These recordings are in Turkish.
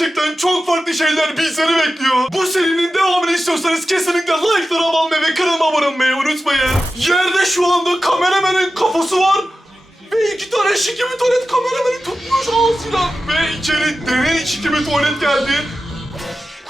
gerçekten çok farklı şeyler bizleri bekliyor. Bu serinin devamını istiyorsanız kesinlikle like'lara abone ve kanalıma abone olmayı unutmayın. Yerde şu anda kameramenin kafası var. Ve iki tane şikimi tuvalet kamerameni tutmuş ağzıyla. Ve içeri derin şikimi tuvalet geldi.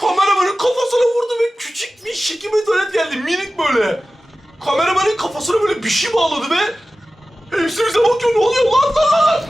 Kameramenin kafasına vurdu ve küçük bir şikimi tuvalet geldi. Minik böyle. Kameramenin kafasına böyle bir şey bağladı ve hepsi bize bakıyor. Ne oluyor lan lan?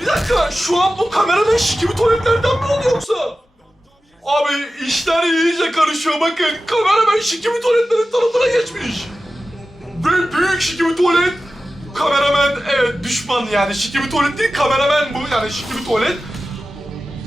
Bir dakika şu an bu kameraman şikimi tuvaletlerden mi oluyor yoksa? Abi işler iyice karışıyor bakın. Kameraman şikimi tuvaletlerin tarafına geçmiş. Ve büyük şikimi tuvalet kameraman evet düşman yani şikimi tuvalet değil kameraman bu yani şikimi tuvalet.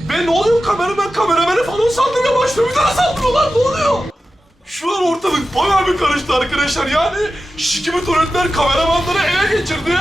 Ve ne oluyor kameraman kameramana falan saldırmaya başlıyor. Bir daha saldırıyorlar ne oluyor? Şu an ortalık bayağı bir karıştı arkadaşlar. Yani şikimi tuvaletler kameramanları ele geçirdi.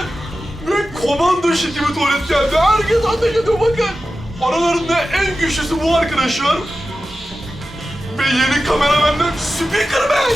Ve komando şikimi tuvalet geldi. Herkes ateş ediyor bakın. Aralarında en güçlüsü bu arkadaşlar. Ve yeni kameramanlar Speakerman.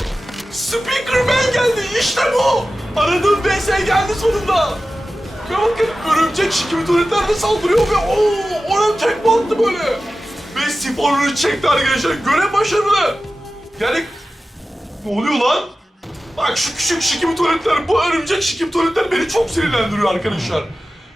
Speakerman geldi işte bu. Aradığım BS geldi sonunda. Ve bakın örümcek şikimi tuvaletler de saldırıyor ve ooo ona tekme attı böyle. Ve sifonunu çekti arkadaşlar. Görev başarılı. Yani ne oluyor lan? Bak şu küçük şikim tuvaletler, bu örümcek şikim tuvaletler beni çok sinirlendiriyor arkadaşlar.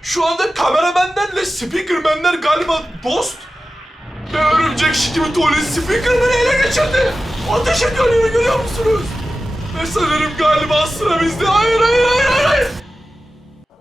Şu anda kameramenlerle speakermenler galiba dost. Ve örümcek şikim tuvalet speakermeni ele geçirdi. Ateş ediyor yine görüyor musunuz? Ve sanırım galiba sıra bizde. Hayır hayır hayır hayır hayır.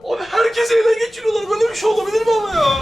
Abi herkesi ele geçiriyorlar. Böyle bir şey olabilir mi ama ya?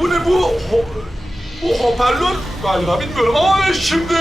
Bu ne bu? Ho- bu hoparlör galiba bilmiyorum ama şimdi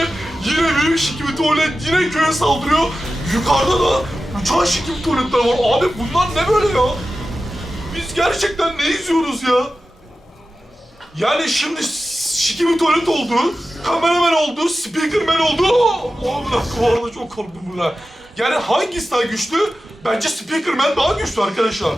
yine büyük şikimi tuvalet yine köye saldırıyor. Yukarıda da uçan şikimi tuvaletler var. Abi bunlar ne böyle ya? Biz gerçekten ne izliyoruz ya? Yani şimdi şikimi tuvalet oldu, kameraman oldu, speakerman oldu. Oh, bir dakika bu arada çok korktum bunlar. Yani hangisi daha güçlü? Bence speakerman daha güçlü arkadaşlar.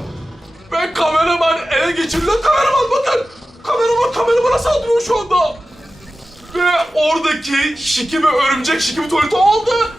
Ben kameraman ele geçirilen kameraman bakın. Kameraman kameramana saldırıyor şu anda. Ve oradaki şikimi örümcek şikimi tuvaleti aldı.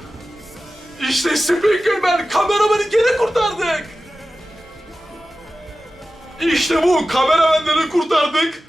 İşte Speakerman kameramanı gene kurtardık. İşte bu kameramanları kurtardık.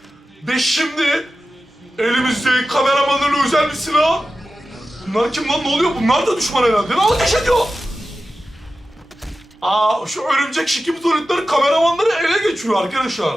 Ve şimdi elimizde kameramanların özel bir silah. Bunlar kim lan ne oluyor? Bunlar da düşman herhalde. Ve ateş ediyor. Aa şu örümcek şikimi tuvaletleri kameramanları ele geçiriyor arkadaşlar.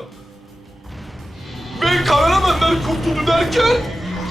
Ve kameramanlar kurtuldu derken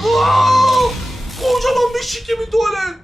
wow, kocaman bir şikimi tuvalet.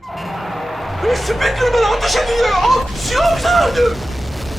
Ve Speakerman ateş ediyor. Aa, silah bize verdi.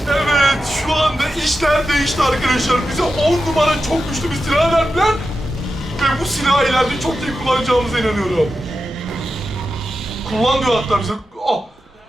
Evet şu anda işler değişti arkadaşlar. Bize 10 numara çok güçlü bir silah verdiler. Ve bu silahı ileride çok iyi kullanacağımıza inanıyorum. Kullan diyor hatta bize. Ah,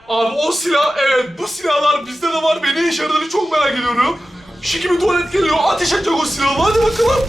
Abi o silah evet bu silahlar bizde de var. Ve ne işe yaradığını çok merak ediyorum. Şikimi tuvalet geliyor. Ateş edecek o silahı. Hadi bakalım.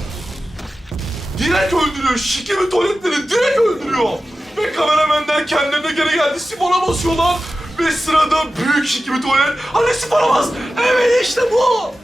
Direkt öldürüyor. Şikimi tuvaletleri direkt öldürüyor. Ve kameramanlar kendilerine geri geldi. Sifona basıyorlar. Ve sırada büyük şikimi tuvalet. Hani sifona bas. Evet işte bu.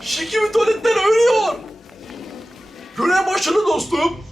Şikimi tuvaletler ölüyor. Görev başladı dostum.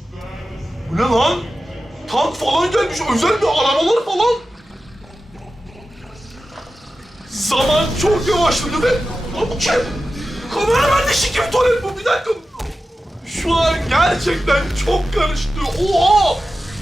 Bu ne lan? Tank falan gelmiş. Özel bir arabalar falan. Zaman çok yavaşladı ve... Lan bu kim? Kameraman ne şikimi tuvalet bu? Bir dakika. Şu gerçekten çok karıştı. Oha!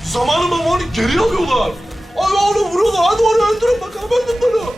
Zamanı mamanı geri alıyorlar. Ay onu vuruyorlar. Hadi onu öldürün bakalım öldür bunu.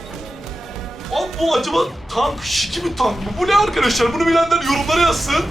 Abi bu acaba tank, şiki bir tank mı? Bu ne arkadaşlar? Bunu bilenler yorumlara yazsın.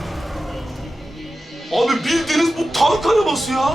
Abi bildiğiniz bu tank arabası ya.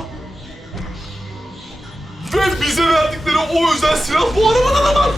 Ve bize verdikleri o özel silah bu arabada da var.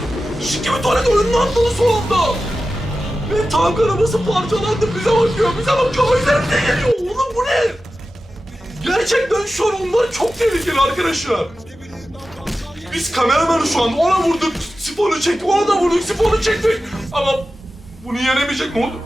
Şiki bir tuvalet önüne atladı son. Ve tank arabası parçalandı bize bakıyor, bize bakıyor. Üzerimize geliyor. Oğlum bu ne? Gerçekten şu an onlar çok tehlikeli arkadaşlar. Biz kameramanı şu an ona vurduk, sifonu çektik, ona da vurduk, sifonu çektik. Ama bunu yenemeyecek ne oldu?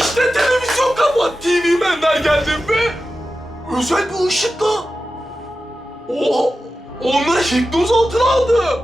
İşte televizyon kapat, TV benden geldi ve özel bir ışıkla o onları hipnoz altına aldı.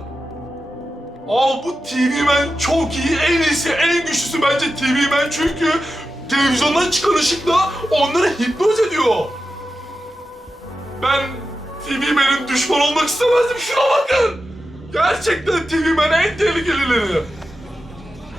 Aa bu TV Man çok iyi, en iyisi, en güçlüsü bence TV Man çünkü televizyondan çıkan ışıkla onları hipnoz ediyor. Ben TV Man'in düşman olmak istemezdim. Şuna bakın. Gerçekten TV Man en tehlikelileri.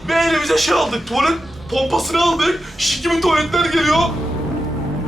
Ve elimize şey aldık. Tuvalet pompasını aldık. Şikimin tuvaletler geliyor.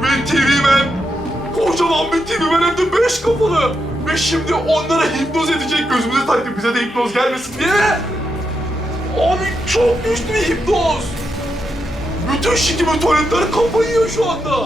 Ve TV Man. Kocaman bir TV Man hem de beş kafalı. Ve şimdi onları hipnoz edecek gözümüze taktık bize de hipnoz gelmesin diye. Abi çok güçlü bir hipnoz. Bütün şikimi tuvaletler kafayı yiyor şu anda.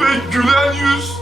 Ve gülen yüz.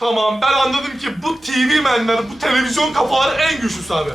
Tamam ben anladım ki bu TV menler, bu televizyon kafalar en güçlüsü abi.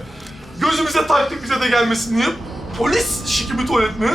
Gözümüze taktık bize de gelmesin diye. Polis şikimi tuvalet mi?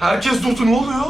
Herkes durdu ne oluyor?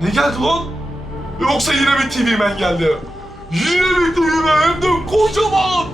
Ne geldi lan? Yoksa yine bir TV men geldi. Yine bir TV men hem de kocaman.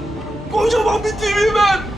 Kocaman bir TV men.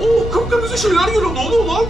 Oo kıpkırmızı şeyler geliyor ne oluyor lan?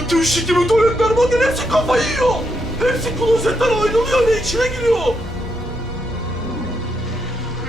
Bütün şikimi tuvaletler bakın hepsi kafayı yiyor. Hepsi klozetten ayrılıyor ve içine giriyor.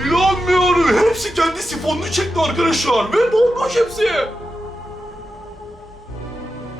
İnanmıyorum. Hepsi kendi sifonunu çekti arkadaşlar. Ve bomboş hepsi.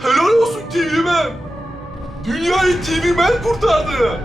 Helal olsun TV Man. Dünyayı TV Man kurtardı.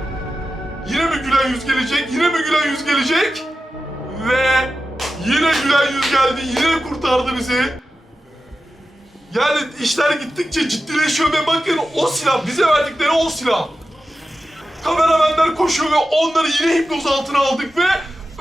Yine mi gülen yüz gelecek? Yine mi gülen yüz gelecek? Ve yine gülen yüz geldi. Yine kurtardı bizi. Yani işler gittikçe ciddileşiyor ve bakın o silah, bize verdikleri o silah. Kameramenler koşuyor ve onları yine hipnoz altına aldık ve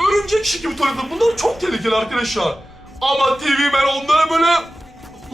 örümcek şiki bir tuvalete. Bunlar çok tehlikeli arkadaşlar. Ama TV Man onlara böyle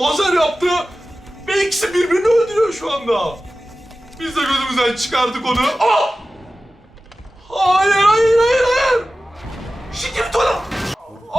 lazer yaptı ve ikisi birbirini öldürüyor şu anda. Biz de gözümüzden çıkardık onu. Aa! Hayır, hayır, hayır, hayır! Şiki bir tuvalet!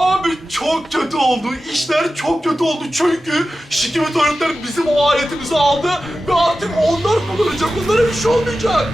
Abi çok kötü oldu. İşler çok kötü oldu çünkü şikimi tuvaletler bizim o aletimizi aldı ve artık onlar kullanacak. Onlara bir şey olmayacak.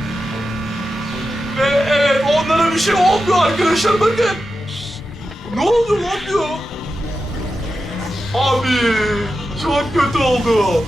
Ve evet onlara bir şey olmuyor arkadaşlar bakın. Ne oldu lan diyor. Abi çok kötü oldu.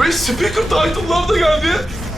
Ve speaker title'lar da geldi.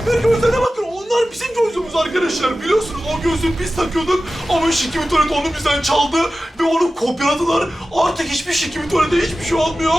Ve gözlerine bakın onlar bizim gözümüz arkadaşlar. Biliyorsunuz o gözlüğü biz takıyorduk ama Şikimi Tuvalet onu bizden çaldı ve onu kopyaladılar. Artık hiçbir Şikimi Tuvalet'e hiçbir şey olmuyor.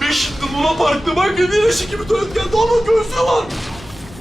Ve şimdi Luna Park'ta bakın yine Şikimi Tuvalet geldi ama gözlüğü var.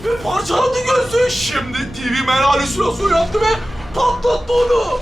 Ve parçaladı gözlüğü. Şimdi TV Man halüsinasyon yaptı ve patlattı onu.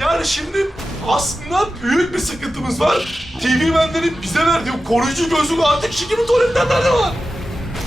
Yani şimdi aslında büyük bir sıkıntımız var. TV Man'lerin bize verdiği koruyucu gözlük artık Şikimi tuvaletlerde var.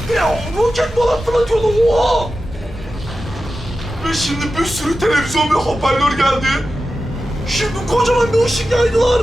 Ve roket bal fırlatıyorlar. Oha! Ve şimdi bir sürü televizyon ve hoparlör geldi. Şimdi kocaman bir ışık yaydılar.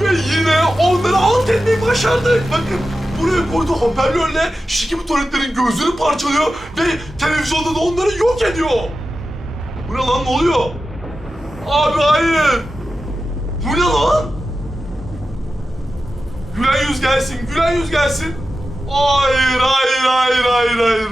Ve yine onları alt etmeyi başardık. Bakın buraya koyduğu hoparlörle Şikimi tuvaletlerin gözünü parçalıyor ve televizyonda da onları yok ediyor. Bu ne lan ne oluyor? Abi hayır. Bu ne lan? Gülen yüz gelsin, gülen yüz gelsin. Hayır, hayır, hayır, hayır, hayır.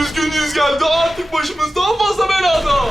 Üzgün yüz geldi artık başımız daha fazla belada.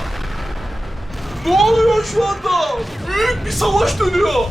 Ne oluyor şu anda? Büyük bir savaş dönüyor.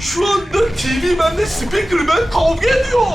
Şu anda TV benle Speaker ben kavga ediyor.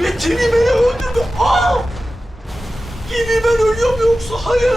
Ve TV beni öldürdü. Aa! TV ben ölüyor mu yoksa? Hayır.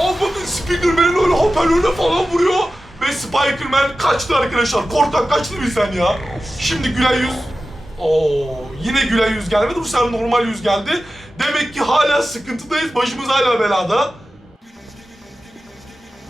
Aa bakın Speakerman'in öyle hoparlörüne falan vuruyor. Ve Spikerman kaçtı arkadaşlar. Korkak kaçtı bizden ya. Şimdi gülen yüz. Oo, yine gülen yüz gelmedi. Bu sefer normal yüz geldi. Demek ki hala sıkıntıdayız. Başımız hala belada.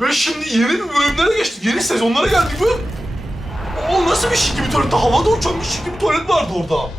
Ve şimdi yeni bir bölümlere geçtik. Yeni sezonlara geldik mi? O nasıl bir şey gibi tuvalet? Havada uçan bir şey gibi tuvalet vardı orada.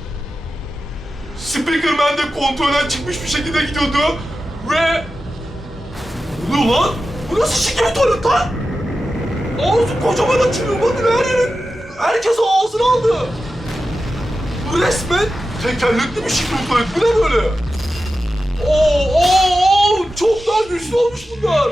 Speakerman de kontrolden çıkmış bir şekilde gidiyordu. Ve... Ne lan? Bu nasıl şik gibi tuvalet lan? Ağzı kocaman açılıyor. Bakın her yerin... Herkes ağzını aldı. Resmen tekerlekli bir şik gibi tuvalet. Bu ne böyle? Oo, oo, oo, çok daha güçlü olmuş bunlar.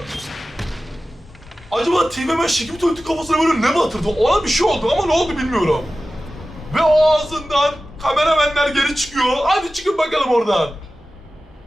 Acaba hemen şekil tuvaleti kafasına böyle ne mi atırdı? Ona bir şey oldu ama ne oldu bilmiyorum. Ve o ağzından kameramenler geri çıkıyor. Hadi çıkın bakalım oradan.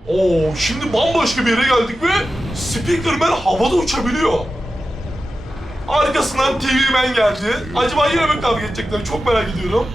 Oo, şimdi bambaşka bir yere geldik ve Speakerman havada uçabiliyor. Arkasından TV Man geldi. Acaba yine mi kavga edecekler? Çok merak ediyorum.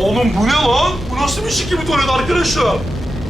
Oğlum bu ne lan? Bu nasıl bir şikimi tuvalet arkadaşlar?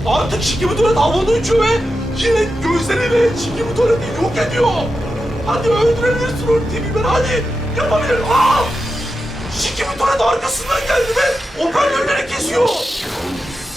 Artık şikimi tuvalet havada uçuyor ve yine gözleriyle şikimi tuvaleti yok ediyor. Hadi öldürebilirsin onu TV Man hadi. Yapabilir. Aa! Şikimi tuvalet arkasından geldi ve hoparlörleri kesiyor.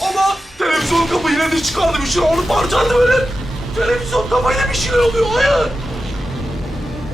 Ama televizyon kapı yine de çıkardı bir şey onu parçaladı böyle. Televizyon kafayla bir şeyler oluyor hayır.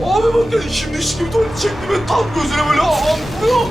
Abi bakın şimdi şikim tuvaleti çekti ve tam gözüne böyle anlıyor.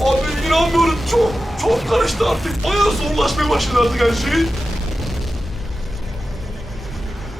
Abi inanmıyorum çok çok karıştı artık. Bayağı zorlaşmaya başladı artık her şey.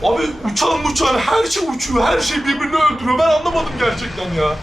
Abi uçan uçan her şey uçuyor, her şey birbirini öldürüyor. Ben anlamadım gerçekten ya.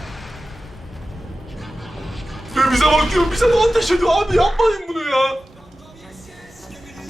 Ve bize bakıyor, bize de ateş ediyor. Abi yapmayın bunu ya.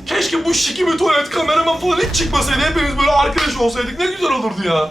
Keşke bu şikimi tuvalet kameraman falan hiç çıkmasaydı. Hepimiz böyle arkadaş olsaydık ne güzel olurdu ya.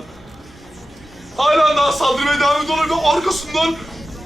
Hala daha saldırmaya devam ediyorlar ve arkasından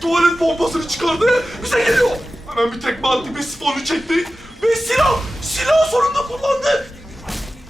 tuvalet pompasını çıkardı. Bize geliyor. Hemen bir tekme attık ve sifonu çektik. Ve silah, silah sonunda kullandık.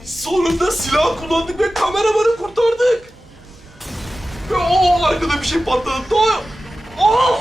Sonunda silah kullandık ve kameramanı kurtardık. Ve o arkada bir şey patladı. Daha... Aa!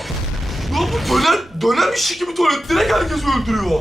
Ya bu döner, döner bir şey gibi tuvalet. Direkt herkesi öldürüyor.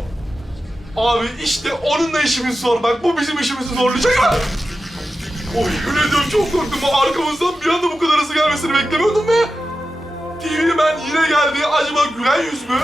Abi işte onunla işimiz zor. Bak bu bizim işimizi zorlayacak. Oy yemin ediyorum çok korktum. Arkamızdan bir anda bu kadar hızlı gelmesini beklemiyordum ve... TV Man yine geldi. Acaba gülen yüz mü?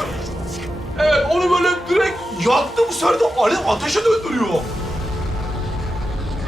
Evet onu böyle direkt yaktı bu sefer de alev ateşe döndürüyor.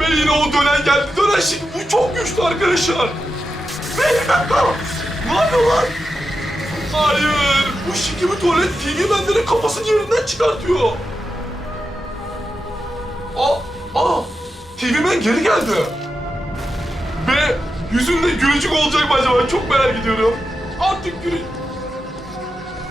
Ve yine o dönen geldi. Dönen şimdi bu çok güçlü arkadaşlar. Ve bir. Ne yapıyor lan? Hayır. Bu şikimi tuvalet TV Man'lerin kafasını yerinden çıkartıyor. Aa, aa. TV Man geri geldi. Yüzünde gülücük olacak mı acaba? Çok merak ediyorum. Artık gülü...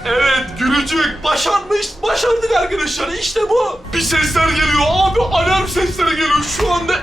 Evet gülücük başarmış. Başardık arkadaşlar işte bu. Bir sesler geliyor abi alarm sesleri geliyor. Şu anda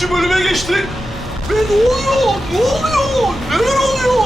50. bölüme geçtik. Ve ne oluyor? Ne oluyor? Neler oluyor?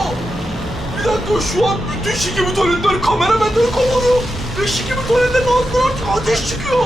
Bir dakika şu an bütün şikimi tuvaletler kameramanları kovalıyor. Ve şikimi tuvaletlerin altından ateş çıkıyor.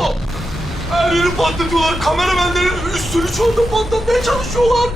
Her yeri patlatıyorlar. Kameramanların üstünü anda patlatmaya çalışıyorlar.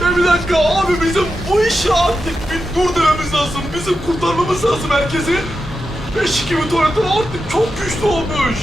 Ve bir dakika abi bizim bu işi artık bir dur dememiz lazım. Bizim kurtarmamız lazım herkesi. Ve şikimi tuvaletler artık çok güçlü olmuş.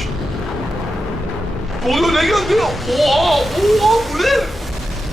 Oluyor ne geldi? Oha! Oha bu ne?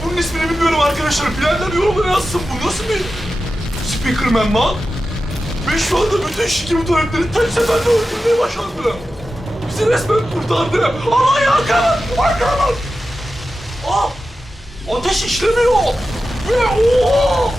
Bunun ismini bilmiyorum arkadaşlar. Bilenler yorumlara yazsın. Bu nasıl bir Speakerman lan? Ve şu anda bütün şikimi tuvaletleri tek seferde öldürmeye başardı. Bizi resmen kurtardı. Ama arkadan! Arkadan! Aa! Ateş işlemiyor. Ve oha!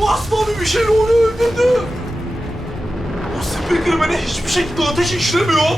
Masmavi bir şeyle onu öldürdü. O Speakerman'e hiçbir şekilde ateş işlemiyor.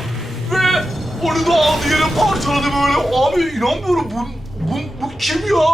Ve onu da aldı yere parçaladı böyle. Abi inanmıyorum bu, bu, bu kim ya?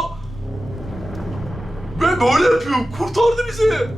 Ve böyle yapıyor. Kurtardı bizi.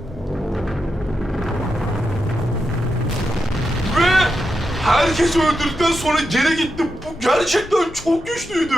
Herkesi öldürdükten sonra geri gitti. Bu gerçekten çok güçlüydü.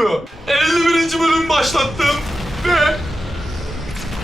51. bölüm başlattım ve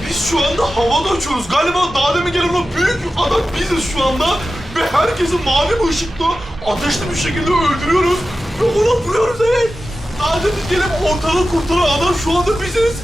biz şu anda havada uçuyoruz. Galiba daha demin gelen o büyük adam biziz şu anda. Ve herkesi mavi bir ışıkla ateşli bir şekilde öldürüyoruz. Ve ona vuruyoruz evet. Daha demin gelip ortalığı kurtaran adam şu anda biziz.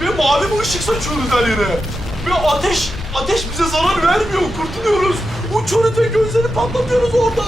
Ve mavi bir ışık saçıyoruz her yere. Ve ateş, ateş bize zarar vermiyor. Kurtuluyoruz. Uçuyoruz ve gözleri patlatıyoruz orada.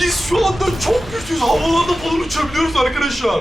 Biz şu anda çok güçlüyüz. Havalarda falan uçabiliyoruz arkadaşlar.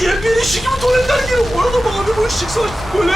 Ve yepyeni ışık gibi tuvaletler geliyor. Orada mavi bir ışık saçtık böyle.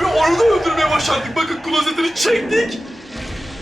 Ve onu da öldürmeye başardık. Bakın klozetini çektik.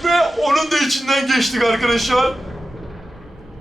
Ve onun da içinden geçtik arkadaşlar.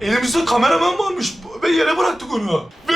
Elimizde kameraman varmış ve yere bıraktık onu. Ve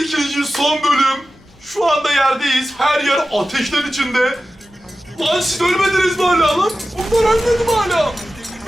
52. son bölüm. Şu anda yerdeyiz. Her yer ateşler içinde. Lan siz ölmediniz mi hala lan? Bunlar ölmedi mi hala?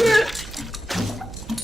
Ve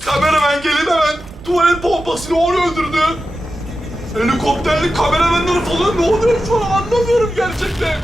kameraman gelip hemen tuvalet pompasıyla onu öldürdü. Helikopterli kameramanları falan ne oluyor şu an anlamıyorum gerçekten.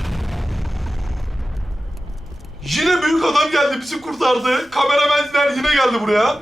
Yine büyük adam geldi bizi kurtardı. Kameramanlar yine geldi buraya.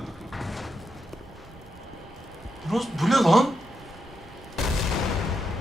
Burası, bu ne lan?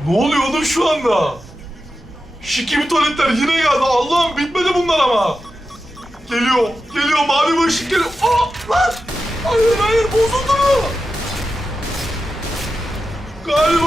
Ne oluyor oğlum şu anda? Şikimi tuvaletler yine geldi. Allah'ım bitmedi bunlar ama. Geliyor. Geliyor mavi bir ışık geliyor. Aa lan!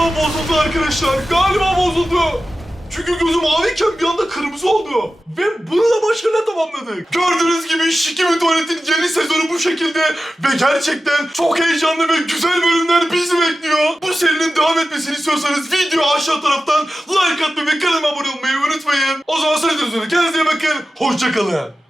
Galiba bozuldu arkadaşlar. Galiba bozuldu. Çünkü gözüm maviyken bir anda kırmızı oldu. Ve bunu da başarıyla tamamladık. Gördüğünüz gibi Şikimi Tuvalet'in yeni sezonu bu şekilde. Ve gerçekten çok heyecanlı ve güzel bölümler bizi bekliyor. Bu serinin devam etmesini istiyorsanız video aşağı taraftan like atmayı ve kanalıma abone olmayı unutmayın. O zaman üzere kendinize bakın. Hoşçakalın.